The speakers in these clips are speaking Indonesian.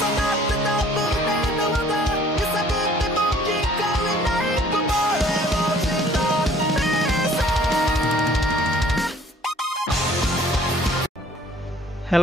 Halo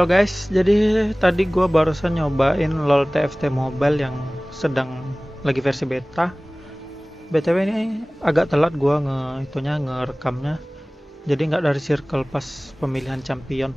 guys, jadi tadi gua barusan nyobain LoL TFT Mobile yang sedang lagi versi beta. BTW ini agak telat gua nge itunya ngerekamnya. Jadi nggak dari circle pas pemilihan champion.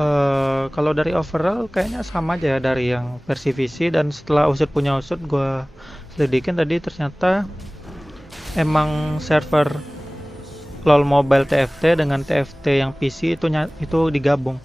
Eh kalau dari overall kayaknya sama aja ya dari yang versi VC dan setelah usut punya usut gua selidikin tadi ternyata emang server LoL Mobile TFT dengan TFT yang PC itu itu digabung.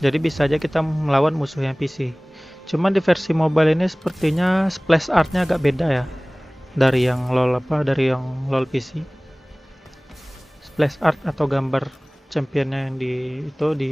Jadi bisa aja kita melawan musuh yang PC. Cuman di versi mobile ini sepertinya splash artnya agak beda ya dari yang LoL apa dari yang LoL PC. Splash art atau gambar championnya yang di itu di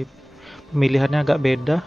pemilihannya agak beda.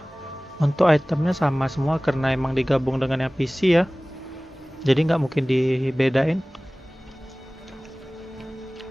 Untuk itemnya sama semua karena emang digabung dengan yang PC ya. Jadi nggak mungkin dibedain.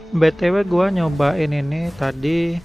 BTW gua nyobain ini tadi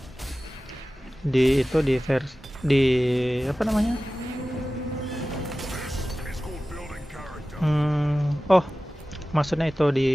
di itu di vers di apa namanya? Hmm, oh, maksudnya itu di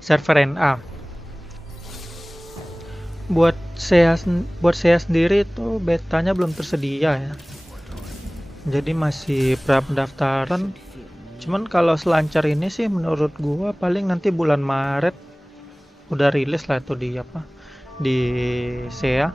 server NA. Buat saya buat saya sendiri itu betanya belum tersedia ya. Jadi masih pra pendaftaran. Cuman kalau selancar ini sih menurut gua paling nanti bulan Maret udah rilis lah itu di apa di SEA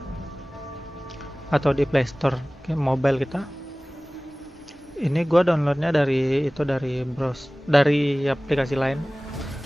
atau di Play Store mobile kita ini gua downloadnya dari itu dari bros dari aplikasi lain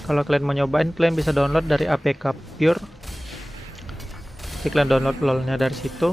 kalau kalian mau nyobain kalian bisa download dari APK Pure Kalian download lolnya dari situ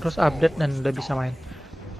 terus update dan udah bisa main.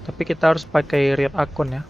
Tapi kita harus pakai real akun ya.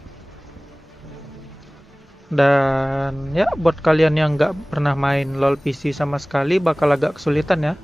Dan ya buat kalian yang nggak pernah main LoL PC sama sekali bakal agak kesulitan ya.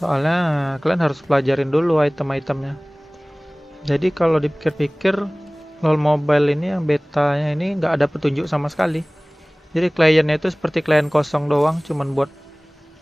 Soalnya kalian harus pelajarin dulu item-itemnya. Jadi kalau dipikir-pikir LoL mobile ini yang betanya ini nggak ada petunjuk sama sekali. Jadi kliennya itu seperti klien kosong doang cuman buat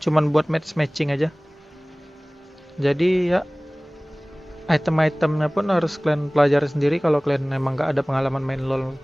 cuman buat match matching aja jadi ya item-itemnya pun harus kalian pelajari sendiri kalau kalian memang nggak ada pengalaman main LoL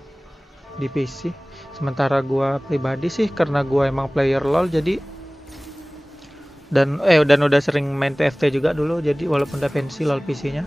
di PC. Sementara gua pribadi sih karena gua emang player LoL jadi dan eh dan udah sering main TFT juga dulu jadi walaupun udah pensi LoL PC-nya.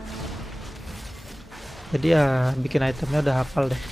Jadi ya bikin itemnya udah hafal deh.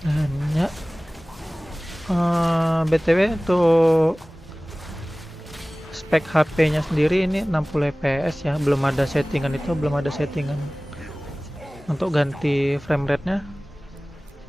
Dan ya eh, BTW tuh spek HP-nya sendiri ini 60 fps ya, belum ada settingan itu, belum ada settingan. Untuk ganti frame rate-nya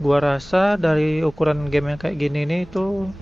gua rasa dari ukuran game yang kayak gini nih itu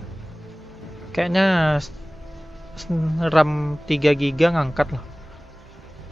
kayaknya RAM 3 GB ngangkat lah.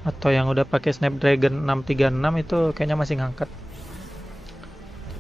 Atau yang udah pakai Snapdragon 636 itu kayaknya masih ngangkat.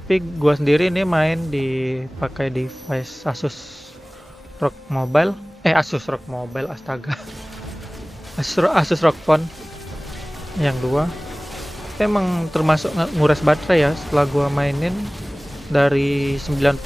Tapi gua sendiri ini main di pakai device Asus ROG Mobile eh Asus ROG Mobile astaga. Asus, Asus ROG Phone. Yang dua. Emang termasuk nguras baterai ya setelah gua mainin. Dari 90%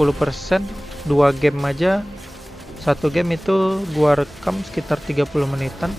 dua game aja. Satu game itu gua rekam sekitar 30 menitan.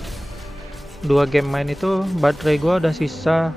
Dua game main itu baterai gua udah sisa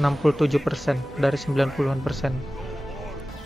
67% dari 90-an persen.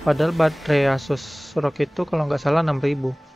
Padahal baterai Asus ROG itu kalau nggak salah 6000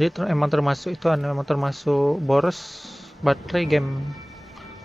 jadi emang termasuk itu emang termasuk boros baterai game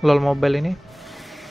LoL Mobile ini.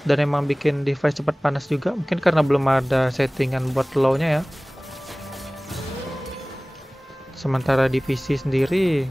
Dan emang bikin device cepat panas juga. Mungkin karena belum ada settingan buat low-nya ya. Sementara di PC sendiri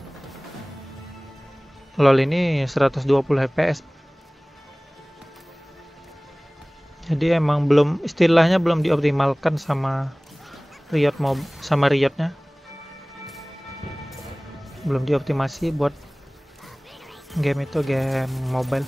LoL ini 120 fps jadi emang belum istilahnya belum dioptimalkan sama Riot mob sama Riotnya belum dioptimasi buat game itu game mobile.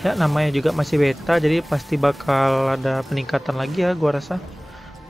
Ya namanya juga masih beta jadi pasti bakal ada peningkatan lagi ya gua rasa.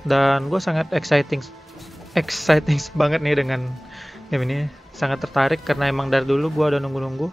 Dan gue sangat exciting exciting banget nih dengan game ini. Sangat tertarik karena emang dari dulu gua udah nunggu-nunggu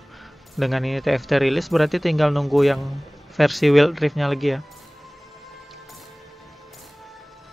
dengan ini TFT rilis berarti tinggal nunggu yang versi Wild Rift-nya lagi ya.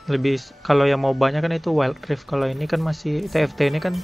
Lebih kalau yang mau banyak kan itu Wild Rift kalau ini kan masih TFT ini kan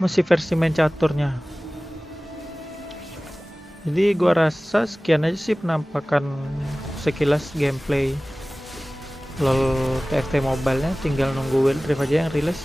masih versi main caturnya Jadi gua rasa sekian aja sih penampakan sekilas gameplay LoL TFT Mobile-nya tinggal nunggu Wild Rift aja yang rilis.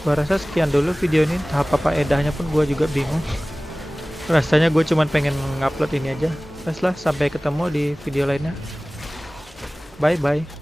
Gua rasa sekian dulu video ini. Tahap apa edahnya pun gua juga bingung. Rasanya gue cuman pengen ngupload ini aja. Baiklah, sampai ketemu di video lainnya. Bye bye.